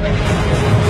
Thank you.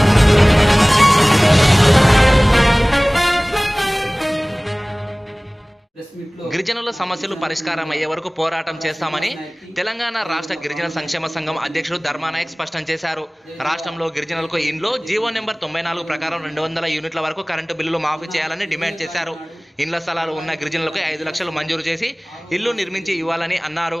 గిరిజనుల సమస్యలు పరిష్కారం అయ్యే వరకు పోరాటం చేస్తామని తెలంగాణ రాష్ట్ర గిరిజన సంక్షేమ సంఘం అధ్యక్షుడు ధర్మానాయక్ స్పష్టం చేశారు. రాష్ట్రంలో గిరిజనులకు ఇండ్లో జీవో నెంబర్ తొంభై నాలుగు ప్రకారం రెండు వందల యూనిట్ల వరకు కరెంటు బిల్లులు మాఫీ చేయాలని డిమాండ్ చేశారు. ఇండ్ల స్థలాలు ఉన్న గిరిజనులకు ఐదు లక్షలు మంజూరు చేసి ఇల్లు నిర్మించి ఇవ్వాలని అన్నారు.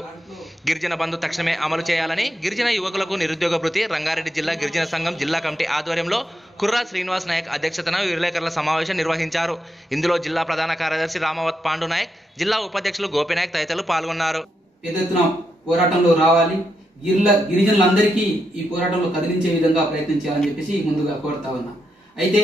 గిరిజన బంధు తక్షణమే అమలు చేయాలని గిరిజన యువకులకు నిరుద్యోగ భృతి రంగారెడ్డి జిల్లా గిరిజన సంఘం జిల్లా కమిటీ ఆధ్వర్యంలో కుర్రా శ్రీనివాస్ నాయక్ అధ్యక్షతన విలేకరుల సమావేశం నిర్వహించారు. ఇందులో జిల్లా ప్రధాన కార్యదర్శి రామవత్ పాండు నాయక్ జిల్లా ఉపాధ్యక్షులు గోపినాయక్ తదితరులు పాల్గొన్నారు. ఎత్తున పోరాటంలో రావాలి గిరిల గిరిజనులందరికీ ఈ పోరాటంలో కదిలించే విధంగా ప్రయత్నం చేయాలని చెప్పేసి ముందుగా కోరుతా ఉన్నా. అయితే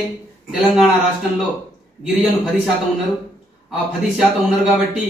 తెలంగాణ రాష్ట్రంలో గిరిజనులు పది శాతం ఉన్నారు. ఆ పది శాతం ఉన్నారు కాబట్టి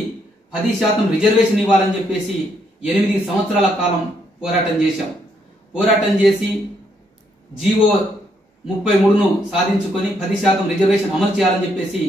పది శాతం రిజర్వేషన్ ఇవ్వాలని చెప్పేసి ఎనిమిది సంవత్సరాల కాలం పోరాటం చేశాం. పోరాటం చేసి జీవో ముప్పై మూడును సాధించుకొని పది శాతం రిజర్వేషన్ అమలు చేయాలని చెప్పేసి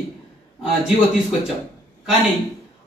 జీవో తీసుకొచ్చాం. కానీ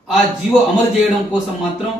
ఆ జీవో అమలు చేయడం కోసం మాత్రం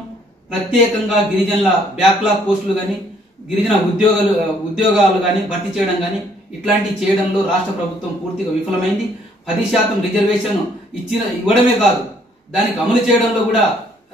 ప్రత్యేకంగా గిరిజనుల బ్యాక్లాగ్ పోస్టులు కానీ గిరిజన ఉద్యోగాలు ఉద్యోగాలు కానీ భర్తీ చేయడం కానీ ఇట్లాంటివి చేయడంలో రాష్ట్ర ప్రభుత్వం పూర్తిగా విఫలమైంది. పది శాతం రిజర్వేషన్ ఇచ్చిన ఇవ్వడమే కాదు దానికి అమలు చేయడంలో కూడా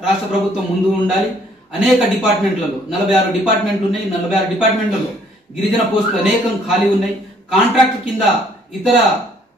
రాష్ట్ర ప్రభుత్వం ముందు ఉండాలి. అనేక డిపార్ట్మెంట్లలో నలభై ఆరు డిపార్ట్మెంట్లు ఉన్నాయి నలభై ఆరు డిపార్ట్మెంట్లలో గిరిజన పోస్టులు అనేకం ఖాళీ ఉన్నాయి. కాంట్రాక్ట్ కింద ఇతర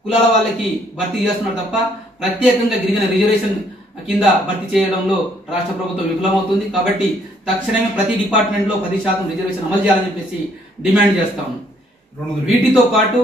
కులాల వాళ్ళకి భర్తీ చేస్తున్నారు తప్ప ప్రత్యేకంగా గిరిజన రిజర్వేషన్ కింద భర్తీ చేయడంలో రాష్ట్ర ప్రభుత్వం విఫలమవుతుంది. కాబట్టి తక్షణమే ప్రతి డిపార్ట్మెంట్లో పది శాతం రిజర్వేషన్ అమలు చేయాలని చెప్పేసి డిమాండ్ చేస్తాము వీటితో పాటు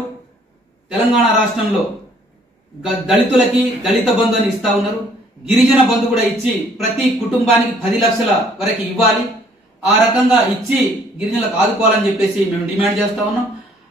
తెలంగాణ రాష్ట్రంలో దళితులకి దళిత బంధు అని ఇస్తా ఉన్నారు. గిరిజన బంధు కూడా ఇచ్చి ప్రతి కుటుంబానికి పది లక్షల వరకు ఇవ్వాలి. ఆ రకంగా ఇచ్చి గిరిజనులకు ఆదుకోవాలని చెప్పేసి మేము డిమాండ్ చేస్తా ఉన్నాం.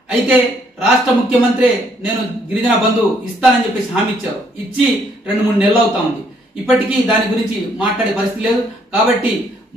అయితే రాష్ట్ర ముఖ్యమంత్రి నేను గిరిజన బంధు ఇస్తానని చెప్పేసి హామీ ఇచ్చారు. ఇచ్చి రెండు మూడు నెలలు అవుతా ఉంది. ఇప్పటికీ దాని గురించి మాట్లాడే పరిస్థితి లేదు. కాబట్టి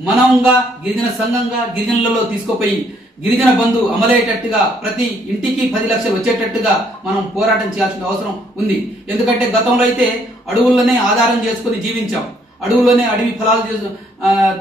మనంగా గిరిజన సంఘంగా గిరిజనులలో తీసుకుపోయి గిరిజన బంధు అమలయ్యేటట్టుగా ప్రతి ఇంటికి పది లక్షలు వచ్చేటట్టుగా మనం పోరాటం చేయాల్సిన అవసరం ఉంది. ఎందుకంటే గతంలో అయితే అడవుల్లోనే ఆధారం చేసుకుని జీవించాం. అడవుల్లోనే అడవి ఫలాలు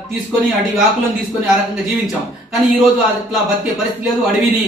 తీసుకొని అడవి ఆకులను తీసుకొని ఆ రకంగా జీవించాం. కానీ ఈ రోజు అట్లా బతికే పరిస్థితి లేదు. అడవిని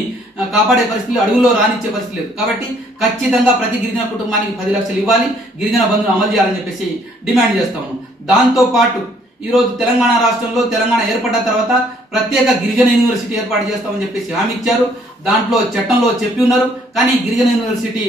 కాపాడే పరిస్థితి అడవుల్లో రానిచ్చే పరిస్థితి లేదు. కాబట్టి ఖచ్చితంగా ప్రతి గిరిజన కుటుంబానికి పది లక్షలు ఇవ్వాలి. గిరిజన బంధువులు అమలు చేయాలని చెప్పేసి డిమాండ్ చేస్తాము దాంతో పాటు ఈరోజు తెలంగాణ రాష్ట్రంలో తెలంగాణ ఏర్పడ్డ తర్వాత ప్రత్యేక గిరిజన యూనివర్సిటీ ఏర్పాటు చేస్తామని చెప్పేసి హామీ ఇచ్చారు. దాంట్లో చట్టంలో చెప్పి ఉన్నారు. కానీ గిరిజన యూనివర్సిటీ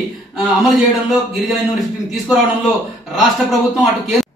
అమలు చేయడంలో గిరిజన యూనివర్సిటీని తీసుకురావడంలో రాష్ట్ర ప్రభుత్వం అటు కేంద్ర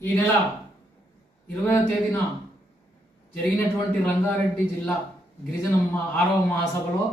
ఈ నెల ఇరవయో తేదీన జరిగినటువంటి రంగారెడ్డి జిల్లా గిరిజన ఆరవ మహాసభలో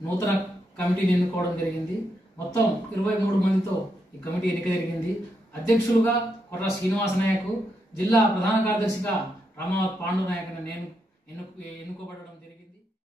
నూతన కమిటీని ఎన్నుకోవడం జరిగింది. మొత్తం ఇరవై మూడు మందితో ఈ కమిటీ ఎన్నిక జరిగింది. అధ్యక్షులుగా కుర్ర శ్రీనివాస నాయకు జిల్లా ప్రధాన కార్యదర్శిగా రామావత్ పాండు నాయక్ నేను ఎన్నుకు ఎన్నుకోబడడం జరిగింది.